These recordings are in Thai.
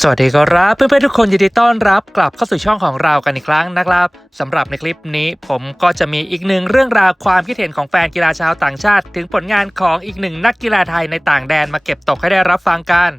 สวัสดีครับเพื่อนๆทุกคนยินดีต้อนรับกลับเข้าสู่ช่องของเรากันอีกครั้งนะครับสำหรับในคลิปนี้ผมก็จะมีอีกหนึ่งเรื่องราวความคิดเห็นของแฟนกีฬาชาวต่างชาติ ถึงผลงานของอีกหนึ่งนักกีฬาไทยในต่างแดนมาเก็บตกให้ได้รับฟังกัน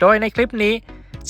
โดยในคลิปนี้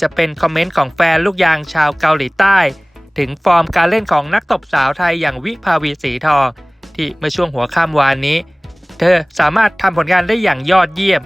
จะเป็นคอมเมนต์ของแฟนลูกยางชาวเกาหลีใต้ ถึงฟอร์มการเล่นของนักตบสาวไทยอย่างวิภาวีสีทอง ที่เมื่อช่วงหัวค่ำวานนี้ เธอสามารถทำผลงานได้อย่างยอดเยี่ยม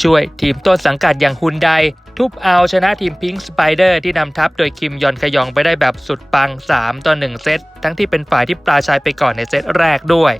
ช่วยทีมต้นสังกัดอย่างฮุนได ทุบเอาชนะทีมพิงค์สไปเดอร์ที่นำทัพโดยคิมยอนขยองไปได้แบบสุดปัง 3 ต่อ 1 เซต ทั้งที่เป็นฝ่ายที่ปราชัยไปก่อนในเซตแรกด้วย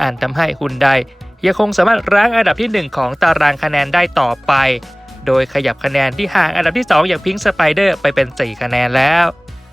อ่านทำให้ฮุนไดยังคงสามารถรั้งอันดับที่ 1 ของตารางคะแนนได้ต่อไป โดยขยับคะแนนที่ห่างอันดับที่ 2 อย่างพิงค์สไปเดอร์ไปเป็น 4 คะแนนแล้ว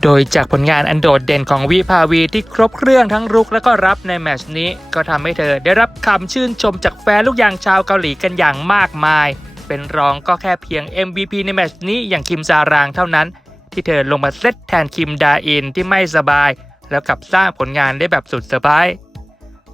โดยจากผลงานอันโดดเด่นของวิภาวีที่ครบเครื่องทั้งรุกและก็รับในแมชนี้ ก็ทำให้เธอได้รับคำชื่นชมจากแฟนลูกยางชาวเกาหลีกันอย่างมากมาย เป็นรองก็แค่เพียง MVP ในแมตชนี้อย่างคิมซารางเท่านั้น ที่เธอลงมาเซตแทนคิมดาอินที่ไม่สบาย แล้วกลับสร้างผลงานได้แบบสุดเซอร์ไพรส์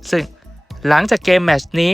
ซึ่งหลังจากเกมแมตชนี้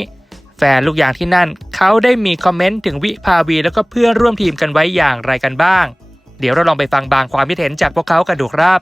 แฟนลูกยางที่นั่น เขาได้มีคอมเมนต์ถึงวิภาวีแล้วก็เพื่อนร่วมทีมกันไว้อย่างไรกันบ้าง เดี๋ยวเราลองไปฟังบางความคิดเห็นจากพวกเขากันดูครับ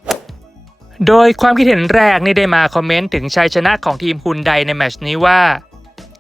โดยความคิดเห็นแรกนี่ได้มาคอมเมนต์ถึงชัยชนะของทีมฮุนไดในแมชนี้ว่า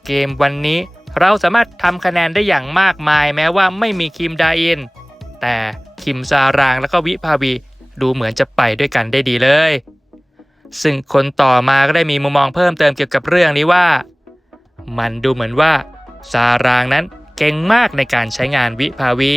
เกมวันนี้ เราสามารถทำคะแนนได้อย่างมากมายแม้ว่าไม่มีคิมดาอิน แต่คิมซารางแล้วก็วิภาวีดูเหมือนจะไปด้วยกันได้ดีเลย ซึ่งคนต่อมาก็ได้มีมุมมองเพิ่มเติมเกี่ยวกับเรื่องนี้ว่า มันดูเหมือนว่าซารางนั้นเก่งมากในการใช้งานวิภาวี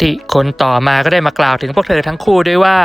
ที่คนต่อมาก็ได้มากล่าวถึงพวกเธอทั้งคู่ด้วยว่า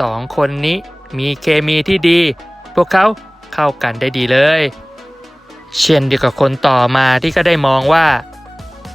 สองคนนี้มีเคมีที่ดี พวกเขาเข้ากันได้ดีเลย เช่นเดียวกับคนต่อมาที่ก็ได้มองว่า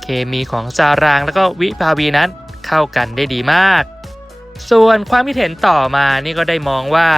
เคมีของซารางแล้วก็วิภาวีนั้นเข้ากันได้ดีมาก ส่วนความคิดเห็นต่อมานี่ก็ได้มองว่า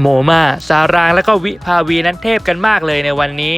โมมาซารางแล้วก็วิภาวีนั้นเทพกันมากเลยในวันนี้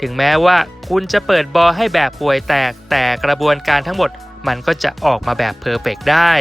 ถึงแม้ว่าคุณจะเปิดบอลให้แบบป่วยแตกแต่กระบวนการทั้งหมดมันก็จะออกมาแบบเพอร์เฟกได้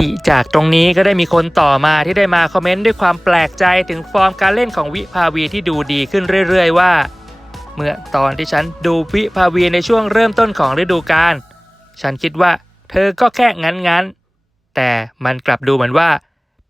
ติจากตรงนี้ก็ได้มีคนต่อมาที่ได้มาคอมเมนต์ด้วยความแปลกใจถึงฟอร์มการเล่นของวิภาวีที่ดูดีขึ้นเรื่อย ๆ ว่า เมื่อตอนที่ฉันดูวิภาวีในช่วงเริ่มต้นของฤดูกาลฉันคิดว่าเธอก็แค่งั้นๆ แต่มันกลับดูเหมือนว่า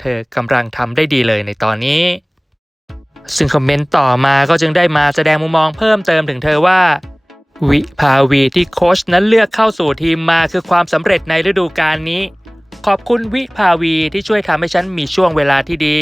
เธอกำลังทำได้ดีเลยในตอนนี้ ซึ่งคอมเมนต์ต่อมาก็จึงได้มาแสดงมุมมองเพิ่มเติมถึงเธอว่าวิภาวีที่โค้ชนั้นเลือกเข้าสู่ทีมมาคือความสำเร็จในฤดูกาลนี้ ขอบคุณวิภาวีที่ช่วยทำให้ฉันมีช่วงเวลาที่ดี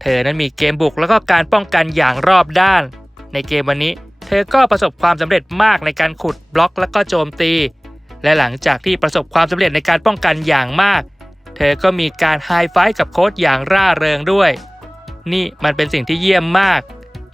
เธอนั้นมีเกมบุกแล้วก็การป้องกันอย่างรอบด้าน ในเกมวันนี้ เธอก็ประสบความสำเร็จมากในการขุดบล็อกแล้วก็โจมตี และหลังจากที่ประสบความสำเร็จในการป้องกันอย่างมาก เธอก็มีการไฮไฟกับโค้ชอย่างร่าเริงด้วย นี่มันเป็นสิ่งที่เยี่ยมมาก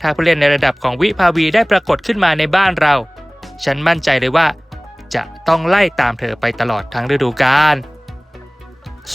ถ้าผู้เล่นในระดับของวิภาวีได้ปรากฏขึ้นมาในบ้านเรา ฉันมั่นใจเลยว่า จะต้องไล่ตามเธอไปตลอดทั้งฤดูกาล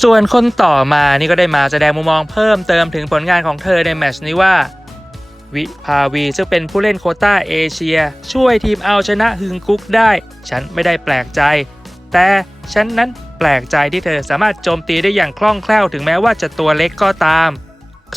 ส่วนคนต่อมานี่ก็ได้มาแสดงมุมมองเพิ่มเติมถึงผลงานของเธอในแมชนี้ว่า วิภาวีซึ่งเป็นผู้เล่นโคต้าเอเชีย ช่วยทีมเอาชนะฮึงกุ๊กได้ ฉันไม่ได้แปลกใจ แต่ฉันนั้นแปลกใจที่เธอสามารถโจมตีได้อย่างคล่องแคล่วถึงแม้ว่าจะตัวเล็กก็ตาม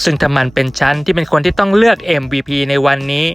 ซึ่งถ้ามันเป็นฉันที่เป็นคนที่ต้องเลือก MVP ในวันนี้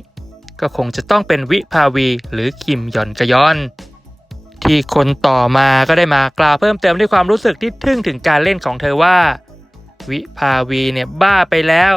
ก็คงจะต้องเป็นวิภาวีหรือคิมยอนกยอน ที่คนต่อมาก็ได้มากล่าวเพิ่มเติมด้วยความรู้สึกที่ทึ่งถึงการเล่นของเธอว่า วิภาวีเนี่ยบ้าไปแล้ว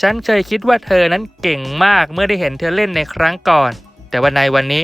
ฉันเคยคิดว่าเธอนั้นเก่งมากเมื่อได้เห็นเธอเล่นในครั้งก่อน แต่ว่าในวันนี้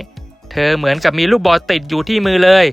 เธอเหมือนกับมีลูกบอลติดอยู่ที่มือเลย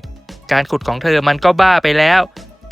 การขุดของเธอมันก็บ้าไปแล้ว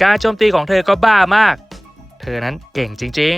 การโจมตีของเธอก็บ้ามาก เธอนั้นเก่งจริง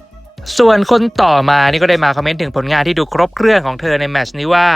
ๆ ส่วนคนต่อมานี่ก็ได้มาคอมเมนต์ถึงผลงานที่ดูครบเครื่องของเธอในแมตชนี้ว่า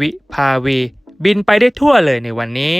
วิภาวี บินไปได้ทั่วเลยในวันนี้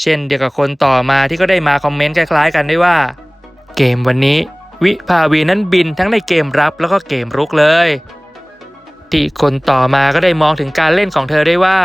เช่นเดียวกับคนต่อมาที่ก็ได้มาคอมเมนต์คล้ายๆ กันด้วยว่า เกมวันนี้ วิภาวีนั้นบินทั้งในเกมรับแล้วก็เกมรุกเลย ที่คนต่อมาก็ได้มองถึงการเล่นของเธอได้ว่า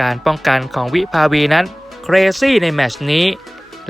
การป้องกันของวิภาวีนั้นเครซี่ในแมชนี้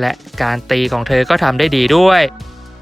และการตีของเธอก็ทำได้ดีด้วย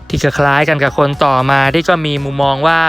ที่คล้ายกันกับคนต่อมาที่ก็มีมุมมองว่า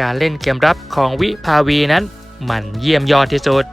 การเล่นเกมรับของวิภาวีนั้น มันเยี่ยมยอดที่สุด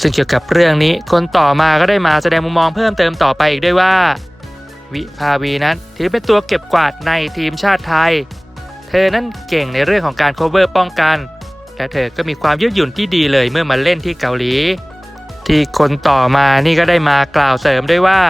ซึ่งเกี่ยวกับเรื่องนี้คนต่อมาก็ได้มาแสดงมุมมองเพิ่มเติมต่อไปอีกด้วยว่า วิภาวีนั้นถือเป็นตัวเก็บกวาดในทีมชาติไทย เธอนั้นเก่งในเรื่องของการ cover ป้องกันและเธอก็มีความยืดหยุ่นที่ดีเลยเมื่อมาเล่นที่เกาหลี ที่คนต่อมานี่ก็ได้มากล่าวเสริมด้วยว่า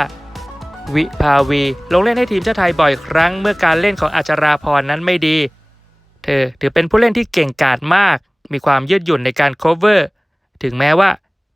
วิภาวีลงเล่นให้ทีมชาติไทยบ่อยครั้งเมื่อการเล่นของอัจราพรนั้นไม่ดี เธอถือเป็นผู้เล่นที่เก่งกาจมาก มีความยืดหยุ่นในการ cover ถึงแม้ว่า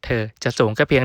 เธอจะสูงแค่เพียง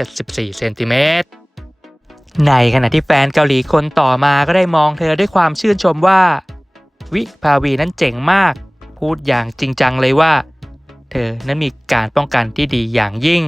174 เซนติเมตร ในขณะที่แฟนเกาหลีคนต่อมาก็ได้มองเธอด้วยความชื่นชมว่า วิภาวีนั้นเจ๋งมาก พูดอย่างจริงจังเลยว่า เธอนั้นมีการป้องกันที่ดีอย่างยิ่ง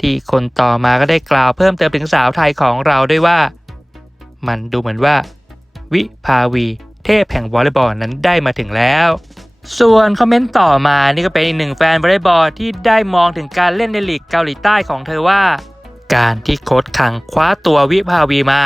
ที่คนต่อมาก็ได้กล่าวเพิ่มเติมถึงสาวไทยของเราด้วยว่า มันดูเหมือนว่า วิภาวีเทพแห่งวอลเลย์บอลนั้นได้มาถึงแล้ว ส่วนคอมเมนต์ต่อมานี่ก็เป็นอีกหนึ่งแฟนวอลเลย์บอลที่ได้มองถึงการเล่นในลีกเกาหลีใต้ของเธอว่า การที่โค้ชขังคว้าตัววิภาวีมา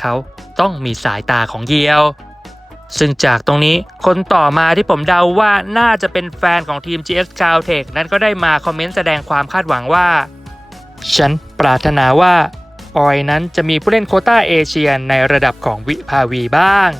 เขาต้องมีสายตาของเยียว ซึ่งจากตรงนี้คนต่อมาที่ผมเดาว่าน่าจะเป็นแฟนของทีม GS Caltech นั้นก็ได้มาคอมเมนต์แสดงความคาดหวังว่า ฉันปรารถนาว่าออยนั้นจะมีผู้เล่นโคต้าเอเชียในระดับของวิภาวีบ้าง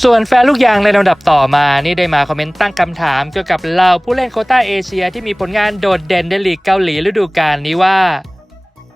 ส่วนแฟนลูกยางในลำดับต่อมานี่ได้มาคอมเมนต์ตั้งคำถามเกี่ยวกับเราผู้เล่นโคต้าเอเชียที่มีผลงานโดดเด่นในลีกเกาหลีฤดูกาลนี้ว่า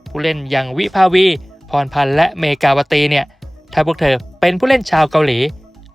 ผู้เล่นอย่างวิภาวี พรพันธ์และเมกาวตีเนี่ย ถ้าพวกเธอเป็นผู้เล่นชาวเกาหลี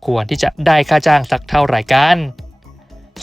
ควรที่จะได้ค่าจ้างสักเท่าไหร่กัน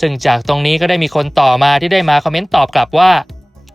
ซึ่งจากตรงนี้ก็ได้มีคนต่อมาที่ได้มาคอมเมนต์ตอบกลับว่า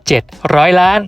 700 ล้าน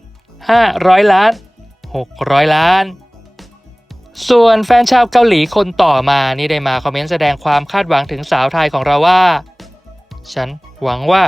500 ล้าน 600 ล้าน ส่วนแฟนชาวเกาหลีคนต่อมานี่ได้มาคอมเมนต์แสดงความคาดหวังถึงสาวไทยของเราว่า ฉันหวังว่า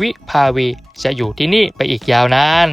วิภาวีจะอยู่ที่นี่ไปอีกยาวนาน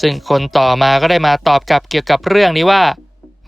ซึ่งคนต่อมาก็ได้มาตอบกลับเกี่ยวกับเรื่องนี้ว่า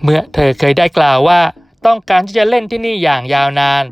เมื่อเธอเคยได้กล่าวว่า ต้องการที่จะเล่นที่นี่อย่างยาวนาน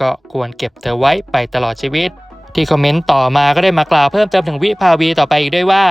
ก็ควรเก็บเธอไว้ไปตลอดชีวิต ที่คอมเมนต์ต่อมาก็ได้มากล่าวเพิ่มเติมถึงวิภาวีต่อไปอีกด้วยว่า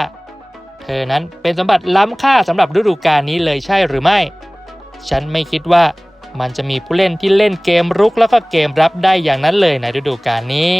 เธอนั้นเป็นสมบัติล้ำค่าสำหรับฤดูกาลนี้เลยใช่หรือไม่ ฉันไม่คิดว่ามันจะมีผู้เล่นที่เล่นเกมรุกแล้วก็เกมรับได้อย่างนั้นเลยในฤดูกาลนี้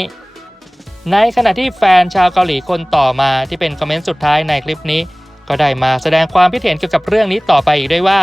ในขณะที่แฟนชาวเกาหลีคนต่อมาที่เป็นคอมเมนต์สุดท้ายในคลิปนี้ ก็ได้มาแสดงความคิดเห็นเกี่ยวกับเรื่องนี้ต่อไปอีกด้วยว่า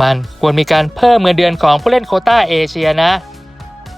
มันควรมีการเพิ่มเงินเดือนของผู้เล่นโคต้าเอเชียนะ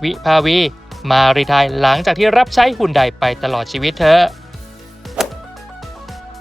วิภาวี มารีไทายหลังจากที่รับใช้หุ่นใดไปตลอดชีวิตเธอ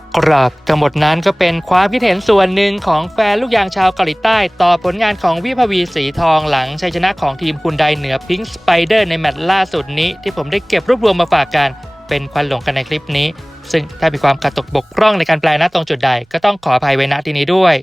ะกราบทั้งหมดนั้นก็เป็นความคิดเห็นส่วนหนึ่งของแฟนลูกยางชาวเกาหลีใต้ ต่อผลงานของวิภาวีสีทองหลังชัยชนะของทีมคุณไดเหนือพิงค์สไปเดอร์ในแมตช์ล่าสุดนี้ ที่ผมได้เก็บรวบรวมมาฝากกัน เป็นควันหลงกันในคลิปนี้ ซึ่งถ้ามีความขาดตกบกพร่องในการแปลณตรงจุดใด ก็ต้องขออภัยไว้ณที่นี้ด้วย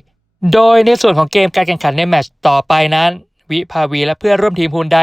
โดยในส่วนของเกมการแข่งขันในแมตช์ต่อไปนั้น วิภาวีและเพื่อนร่วมทีมฮุนได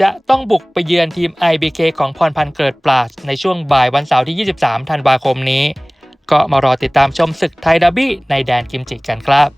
จะต้องบุกไปเยือนทีม IBK ของพรพันธ์เกิดปราศในช่วงบ่ายวันเสาร์ที่ 23 ธันวาคมนี้ ก็มารอติดตามชมศึกไทยดับบี้ในแดนกิมจิกันครับ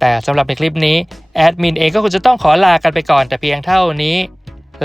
แต่สำหรับในคลิปนี้ แอดมินเองก็คงจะต้องขอลากันไปก่อนแต่เพียงเท่านี้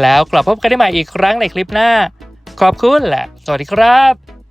แล้วกลับพบกันได้ใหม่อีกครั้งในคลิปหน้า ขอบคุณและสวัสดีครับ